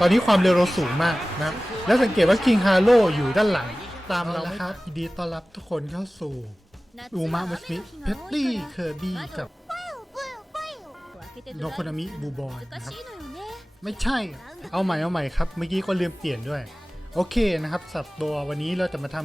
ตอนนี้ความเร็วเราสูงมากนะครับแล้วสังเกตว่าคิงฮาโ o อยู่ด้านหลัง ตามเราครับยินดีต้อนรับทุกคนเข้าสู่อูมะมุสมิเพตตี้เคอร์บี้กับโนโคนามิบูบอยนะครับไม่ใช่ เอาใหม่เอาใหม่ครับ เมื่อกี้ก็ลืมเปลี่ยนด้วย โอเคนะครับสับตัววันนี้เราจะมาท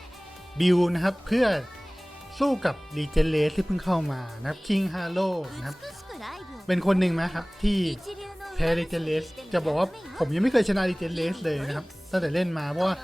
ำบิลนะครับ เพื่อสู้กับดีเจเลสที่เพิ่งเข้ามานะครับคิงฮาโ o นะครับ เป็นคนหนึ่งนะครับที่ พ้ลีเจเลสจะบอกว่าผมยังไม่เคยชนะลีเจเลสเลยนะครับตั้งแต่เล่นมาเพราะว่า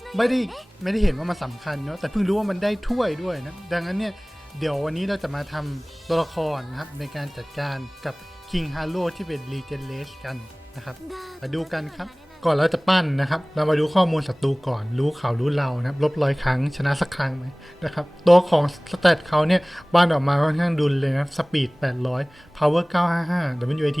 ไม่ได้ไม่ได้เห็นว่ามันสำคัญเนาะแต่เพิ่งรู้ว่ามันได้ถ้วยด้วยนะดังนั้นเนี่ยเดี๋ยววันนี้เราจะมาทำตัวละครนะครับในการจัดการกับ King h a r o ที่เป็น l e g e n d l e s กัน นะครับ มาดูกันครับ ก่อนเราจะปั้นนะครับ เรามาดูข้อมูลศัตรูก่อน รู้เขารู้เรานะครับ ลบร้อยครั้ง ชนะสักครั้งไหมนะครับ ตัวของสเตตเขาเนี่ยบ้านออกมาค่อนข้างดุลเลยนะสปีด 800 power 955 WAT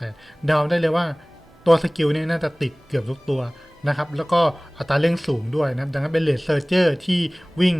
728เดาได้เลยว่าตัวสกิลเนี่ยน่าจะติดเกือบทุกตัวนะครับ แล้วก็อัตราเร่งสูงด้วยนะครับดังนั้นเป็นเลดเซอร์เจอร์ที่วิ่ง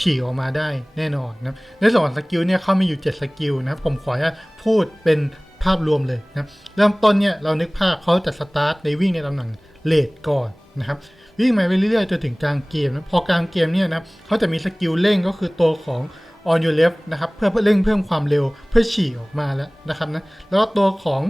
ฉีกออกมาได้แน่นอนนะครับในส่วนของสกิลเนี่ยเขามีอยู่ 7 สกิลนะครับผมขออนุญาตพูดเป็น ภาพรวมเลยนะเริ่มต้นเนี่ยเรานึกภาพเขาจะสตาร์ทในวิ่งในตำแหน่งเลดก่อนนะครับวิ่งมาไปเรื่อยๆจนถึงกลางเกมนะพอกลางเกมเนี่ยนะเขาจะมีสกิลเร่งก็คือตัวของ on your left นะครับเพื่อเพิ่มเร่งเพิ่มความเร็วเพื่อฉีกออกมาแล้วนะครับนะแล้วตัวของ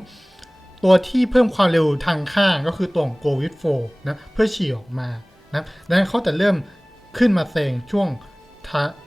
ตัวที่เพิ่มความเร็วทางข้างก็คือตัวของ go with flow นะเพื่อฉีกออกมานะดังนั้นเขาจะเริ่มขึ้นมาแซงช่วง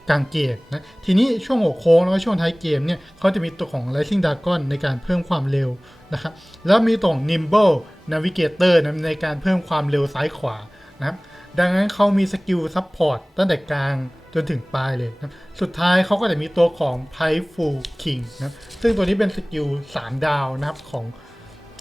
กลางเกมนะทีนี้ช่วงหัวโค้งแล้วก็ช่วงท้ายเกมเนี่ยเขาจะมีตัวของ Rising Dragon ในการเพิ่มความเร็วนะครับแล้วมีตัวของ Nimble Navigator นะในการเพิ่มความเร็วซ้ายขวานะครับดังนั้นเขามีสกิลซัพพอร์ตตั้งแต่กลางจนถึงปลายเลยนะสุดท้ายเขาก็จะมีตัวของ p i p e Full King นะซึ่งตัวนี้เป็นสกิล3ดาวนะครับของ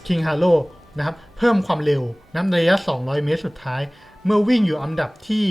King Halo นะครับเพิ่มความเร็วนะในระยะ 200 เมตรสุดท้าย เมื่อวิ่งอยู่อันดับที่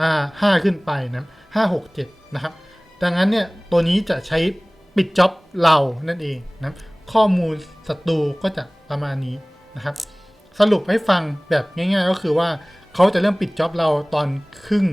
อ่าห้าขึ้นไปนะห้าหกเจ็ดนะครับ ดังนั้นเนี่ยตัวนี้จะใช้ปิดจ็อบเรานั่นเองนะข้อมูลศัตรูก็จะประมาณนี้นะครับ สรุปให้ฟังแบบง่าย ๆ ก็คือว่าเขาจะเริ่มปิดจ็อบเราตอนครึ่ง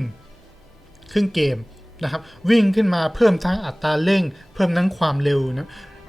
ครึ่งเกมนะครับ วิ่งขึ้นมาเพิ่มทั้งอัตราเร่ง เพิ่มทั้งความเร็วนะ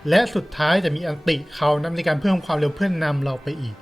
และสุดท้ายจะมีอันติเขานะในการเพิ่มความเร็วเพื่อนนำเราไปอีก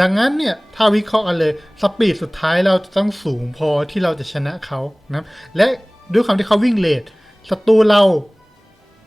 ดังนั้นเนี่ยถ้าวิเคราะห์กันเลยสปีดสุดท้ายเราต้องสูงพอที่เราจะชนะเขานะและด้วยความที่เขาวิ่งเลทศัตรูเรา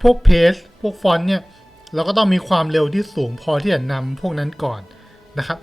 พวกเพสพวกฟอนเนี่ยเราก็ต้องมีความเร็วที่สูงพอที่จะนำพวกนั้นก่อนนะครับ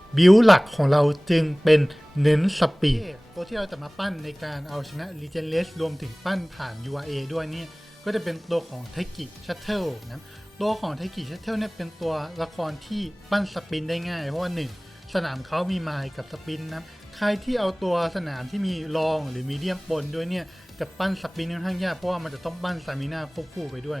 บิวหลักของเราจึงเป็นเน้นสปีดตัวที่เราจะมาปั้นในการเอาชนะ r e g e n l e s รวมถึงปั้นผ่าน URA ด้วยนี่ก็จะเป็นตัวของไทกิชัตเทิลนะ ตัวของไทกิเชตเทิลเนี่ยเป็นตัวละครที่ปั้นสปินได้ง่าย เพราะว่าหนึ่งสนามเขามีไมล์กับสปินนะใครที่เอาตัวสนามที่มีรองหรือมีเดียมปนด้วยเนี่ยจะปั้นสปินค่อนข้างยากเพราะว่ามันจะต้องปั้นสตามิน่าควบคู่ไปด้วย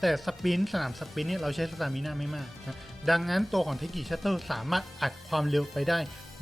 แต่สปินสนามสปินเนี่ยเราใช้สตามิน่าไม่มากนะดังนั้นตัวของเทกิชัตเทลสามารถอัดความเร็วไปได้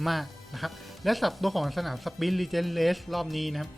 มากนะครับและสับตัวของสนามสปินรีเจนเลสรอบนี้นะครับ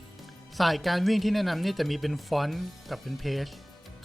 สายการวิ่งที่แนะนำเนี่ยจะมีเป็นฟอนต์กับเป็นเพจ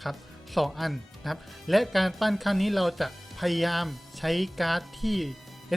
ครับ สองอันนะครับ และการปั้นครั้งนี้เราจะพยายามใช้การ์ดที่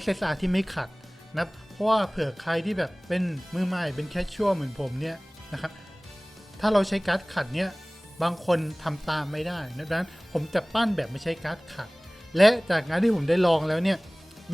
SSR ที่ไม่ขัดนะครับ เพราะว่าเผื่อใครที่แบบเป็นมือใหม่เป็นแคชชัวเหมือนผมเนี่ยนะครับ ถ้าเราใช้การ์ดขัดเนี่ยบางคนทำตามไม่ได้นะดังนั้นผมจะปั้นแบบไม่ใช้การ์ดขัด และจากงานที่ผมได้ลองแล้วเนี่ย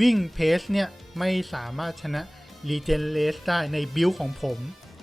วิ่งเพสเนี่ยไม่สามารถชนะรีเจนเลสได้ในบิลของผม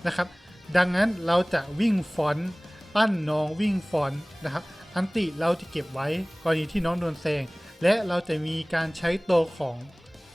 นะครับ ดังนั้นเราจะวิ่งฟอนต์ปั้นน้องวิ่งฟอนต์นะครับ อันติเราจะเก็บไว้กรณีที่น้องโดนแซงและเราจะมีการใช้ตัวของ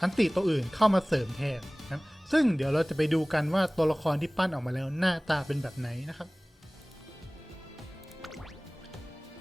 อันติตัวอื่นเข้ามาเสริมแทนนะครับซึ่งเดี๋ยวเราจะไปดูกันว่าตัวละครที่ปั้นออกมาแล้วหน้าตาเป็นแบบไหนนะครับ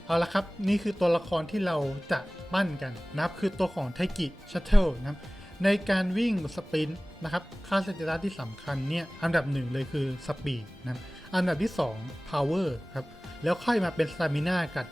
เอาละครับนี่คือตัวละครที่เราจะปั้นกันนะครับคือตัวของไทกิชัตเทิลนะครับในการวิ่งสปรินต์นะครับค่าสเตตัสที่สำคัญเนี่ยอันดับหนึ่งเลยคือสปีดนะครับอันดับที่ 2 power ครับแล้วค่อยมาเป็น stamina กับ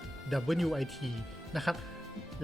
WIT นะครับ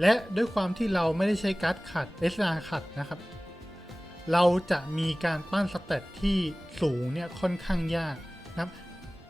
และด้วยความที่เราไม่ได้ใช้การ์ดขัด SR ขัดนะครับ เราจะมีการปั้นสเตตที่สูงเนี่ยค่อนข้างยากนะครับ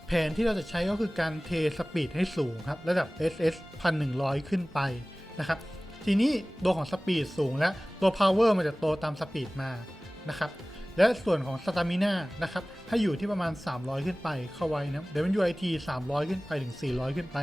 แผนที่เราจะใช้ก็คือการเทสปีดให้สูงครับ ระดับ SS 1100 ขึ้นไปนะครับ ทีนี้ตัวของสปีดสูงและตัว power มันจะโตตามสปีดมานะครับและส่วนของสตามิน่านะครับให้อยู่ที่ประมาณ 300 ขึ้นไปเข้าไว้นะ WIT 300 ขึ้นไปถึง 400 ขึ้นไป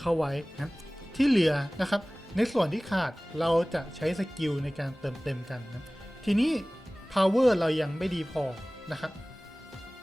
เข้าไว้นะที่เหลือนะครับ ในส่วนที่ขาดเราจะใช้สกิลในการเติมเต็มกันนะทีนี้ power เรายังไม่ดีพอนะครับ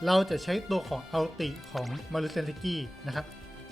เราจะใช้ตัวของอัลติของมารุเซนสกี้นะครับ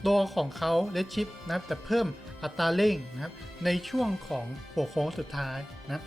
ตัวของเขาเลชชิปนะครับแต่เพิ่มอัตราเร่งนะครับ ในช่วงของหัวโค้งสุดท้ายนะครับ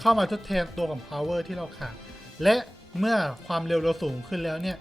เข้ามาทดแทนตัวของ power ที่เราขาด และเมื่อความเร็วเราสูงขึ้นแล้วเนี่ย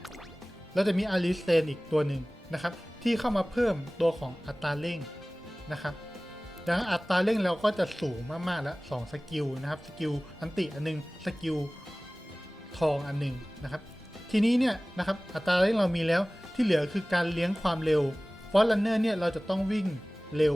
เราจะมีอาริสเซนอีกตัวหนึ่งนะครับ ที่เข้ามาเพิ่มตัวของอัตราเร่งนะครับดังนั้นอัตราเร่งเราก็จะสูงมากๆแล้ว2สกิลนะครับสกิลอันติอันหนึงสกิลทองอันหนึงนะครับ ทีนี้เนี่ยนะครับอัตราเร่งเรามีแล้วที่เหลือคือการเลี้ยงความเร็วฟอสลันเนอร์เนี่ยเราจะต้องวิ่งเร็ว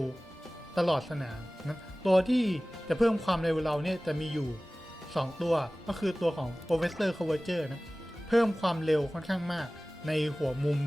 ตลอดสนามนะตัวที่จะเพิ่มความเร็วเราเนี่ยจะมีอยู่ 2 ตัวก็คือตัวของ Professor Coverger นะเพิ่มความเร็วค่อนข้างมากในหัวมุม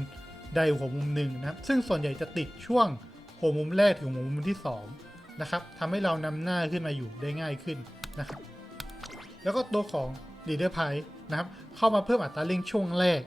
ใดหัวมุมหนึ่งนะครับ ซึ่งส่วนใหญ่จะติดช่วงหัวมุมแรกถึงหัวมุมที่2นะครับทำให้เรานำหน้าขึ้นมาอยู่ได้ง่ายขึ้นนะครับ แล้วก็ตัวของ Leader p i นะครับ เข้ามาเพิ่มอัตราเร่งช่วงแรก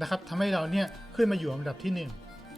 นะครับทำให้เราเนี่ยขึ้นมาอยู่อันดับที่1นง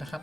นะครับ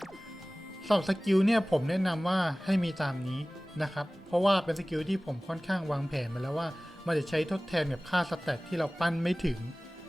สำหรับสกิลเนี่ยผมแนะนำว่าให้มีตามนี้นะครับ เพราะว่าเป็นสกิลที่ผมค่อนข้างวางแผนมาแล้วว่ามันจะใช้ทดแทนกับค่าสแตทที่เราปั้นไม่ถึง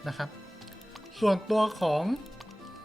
นะครับ ส่วนตัวของ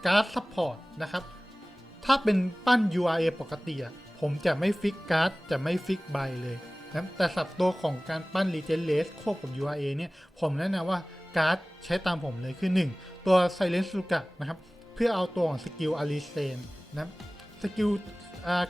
การ์ดซัพพอร์ตนะครับ ถ้าเป็นปั้น URA ปกติอะผมจะไม่ฟิกการ์ดจะไม่ฟิกใบเลยนะแต่สับตัวของการปั้น Legend r a ควบกับ URA เนี่ยผมแนะนำว่าการ์ดใช้ตามผมเลยคือ 1 ตัว Silent s u k a นะครับ เพื่อเอาตัวของสกิลอาริเซนนะสกิล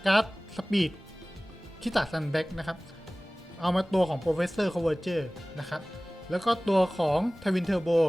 การ์ดสปีดคิตาซันแบ็กนะครับ เอามาตัวของ Professor Converger นะครับ แล้วก็ตัวของ Twin Turbo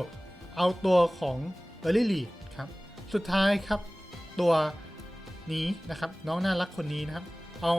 เอาตัวของ Early Lead ครับ สุดท้ายครับ ตัวนี้นะครับ น้องน่ารักคนนี้นะครับ เอา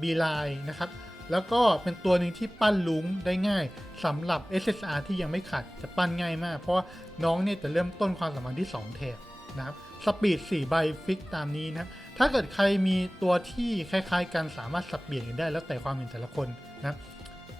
B line นะครับ แล้วก็เป็นตัวหนึ่งที่ปั้นลุงได้ง่ายสำหรับ SSR ที่ยังไม่ขัดจะปั้นง่ายมาก เพราะว่าน้องเนี่ยจะเริ่มต้นความสัมพันธ์ที่ 2 แถบนะครับสปีด4ใบฟิกตามนี้นะถ้าเกิดใครมีตัวที่คล้ายๆ กันสามารถสับเปลี่ยนกันได้แล้วแต่ความเห็นแต่ละคนนะครับ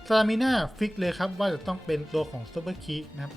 สตามิน่าฟิกเลยครับว่าจะต้องเป็นตัวของซูเปอร์คีนะครับ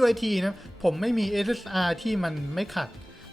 WIT นะผมไม่มี SSR ที่มันไม่ขัด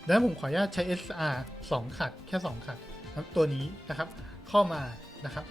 ดังนั้นผมขออนุญาตใช้ SSR 2 ขัดแค่ 2 ขัดนะครับตัวนี้นะครับเข้ามานะครับ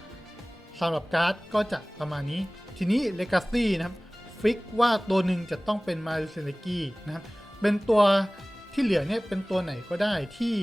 สำหรับการ์ดก็จะประมาณนี้ ทีนี้ Legacy นะครับฟิกว่าตัวหนึ่งจะต้องเป็น m a r i s e n e g i นะครับเป็นตัวที่เหลือเนี่ยเป็นตัวไหนก็ได้ที่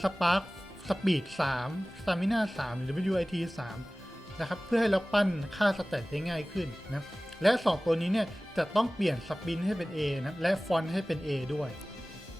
Spark Speed 3 Stamina 3 หรือ WIT 3 นะครับเพื่อให้เราปั้นค่าสแตทได้ง่ายขึ้นนะและ 2 ตัวนี้เนี่ยจะต้องเปลี่ยนสปินให้เป็น A นะและฟอนต์ให้เป็น A ด้วย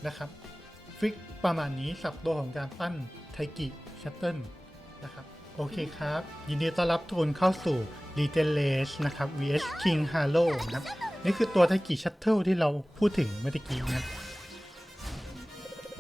นะครับฟิกประมาณนี้สับตัวของการปั้นไทกิชัตเติลนะครับโอเคครับ ยินดีต้อนรับทุกคนเข้าสู่ r e g e n r a c e นะครับ vs King Halo นะครับนี่คือตัวไทกิชัตเทิลที่เราพูดถึงเมื่อกี้นะครับ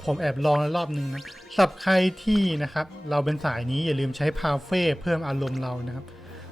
ผมแอบลองแล้วรอบนึงนะสำหรับใครที่นะครับ เราเป็นสายนี้อย่าลืมใช้พาเฟ่เพิ่มอารมณ์เรานะครับ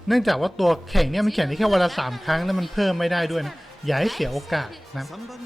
เนื่องจากว่าตัวแข่งเนี่ยมันแข่งได้แค่วันละสามครั้งแล้วมันเพิ่มไม่ได้ด้วยนะอย่าให้เสียโอกาสนะ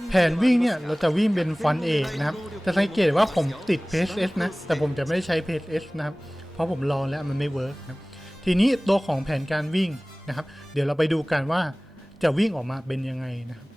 แผนวิ่งเนี่ยเราจะวิ่งเป็นฟอนเอนะครับจะสังเกตว่าผมติดเพจเอสนะ แต่ผมจะไม่ได้ใช้เพจเอสนะครับ เพราะผมลองแล้วมันไม่เวิร์กนะทีนี้ตัวของแผนการวิ่งนะครับ เดี๋ยวเราไปดูกันว่าจะวิ่งออกมาเป็นยังไงนะครับ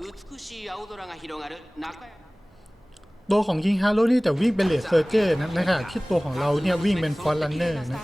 美しい青空が広がる中山 ตัวของ King Halo นี่จะวิ่งเป็นเลดเซอร์เจอร์นะในขณะที่ตัวของเราเนี่ยวิ่งเป็นฟอนลันเนอร์นะ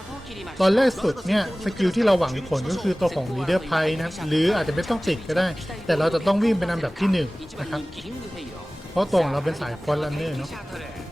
ตอนแรกสุดเนี่ยสกิลที่เราหวังผลก็คือตัวของ Leader p i นะครับ หรืออาจจะไม่ต้องติดก็ได้ แต่เราจะต้องวิ่งเป็นอันดับที่ 1 นะครับ キリングフェイロ เพราะตัวของเราเป็นสายฟอนลันเนอร์เนาะ この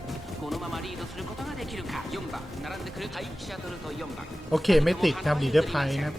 ままリードすることができるか4番並んでくる待機シャトルと4番 โอเคไม่ติดครับ Leader p i นะครับ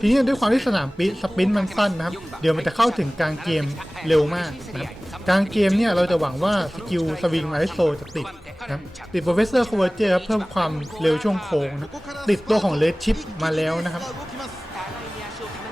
ทีนี้ด้วยความที่สนามปิสปรินต์มันสั้นนะครับ เดี๋ยวมันจะเข้าถึงกลางเกมเร็วมากนะครับ กลางเกมเนี่ยเราจะหวังว่าสกิลสวิงไมโซจะติดนะครับ ติด Professor Converger ครับเพิ่มความเร็วช่วงโค้งนะติดตัวของ Red Chip มาแล้วนะครับ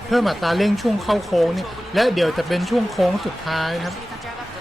เพิ่มอัตราเร่งช่วงเข้าโค้งเนี่ยและเดี๋ยวจะเป็นช่วงโค้งสุดท้ายนะครับ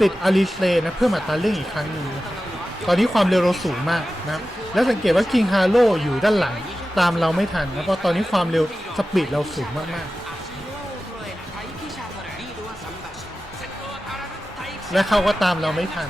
ติดอาริเซนะเพิ่มอัตราเร่งอีกครั้งหนึ่งนะครับ ตอนนี้ความเร็วเราสูงมากนะแล้วสังเกตว่าคิงฮาโลอยู่ด้านหลังตามเราไม่ทันนะเพราะตอนนี้ความเร็วสปีดเราสูงมากมากและเขาก็ตามเราไม่ทัน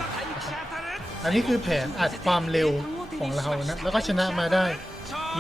อันนี้คือแผนอัดความเร็วของเรานะแล้วก็ชนะมาได้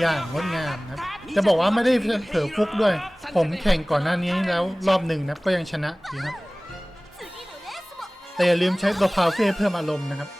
อย่างงดงามนะจะบอกว่าไม่ได้เผลอฟุกด้วย ผมแข่งก่อนหน้านี้แล้วรอบหนึ่งนะก็ยังชนะนะครับแต่อย่าลืมใช้ตัวพาวเฟ่เพิ่มอารมณ์นะครับ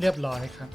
เรียบร้อยครับ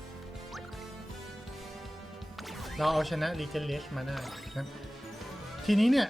เราเอาชนะรีเจเลสมาได้นะครับทีนี้เนี่ย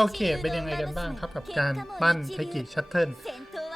โอเค เป็นยังไงกันบ้างครับกับการปั้นไทกิชัตเทิล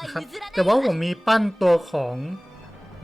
นะครับแต่ว่าผมมีปั้นตัวของ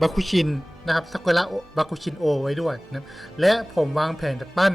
บาคุชินนะครับซากุระบาคุชินโอไว้ด้วยนะและผมวางแผนจะปั้น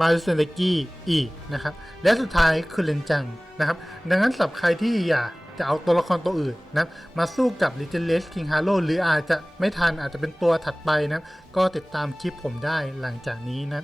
มารุเซนกิอีกนะครับ และสุดท้ายคือเลนจังนะครับ ดังนั้นสำหรับใครที่อยาก จะเอาตัวละครตัวอื่นนะมาสู้กับ l e g e n d l e s King Haro หรืออาจจะไม่ทันอาจจะเป็นตัวถัดไปนะก็ติดตามคลิปผมได้หลังจากนี้นะ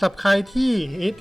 สับใครที่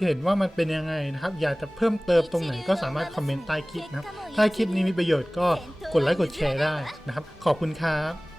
เห็นว่ามันเป็นยังไงนะครับ อยากจะเพิ่มเติมตรงไหนก็สามารถคอมเมนต์ใต้คลิปนะครับถ้าคลิปนี้มีประโยชน์ก็กดไลค์กดแชร์ได้นะครับ ขอบคุณครับ